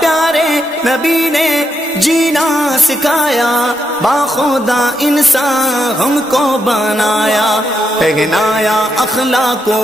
प्यारे नबी ने जीना सिखाया बाखुदा इंसान हमको बनाया पहनाया अखला को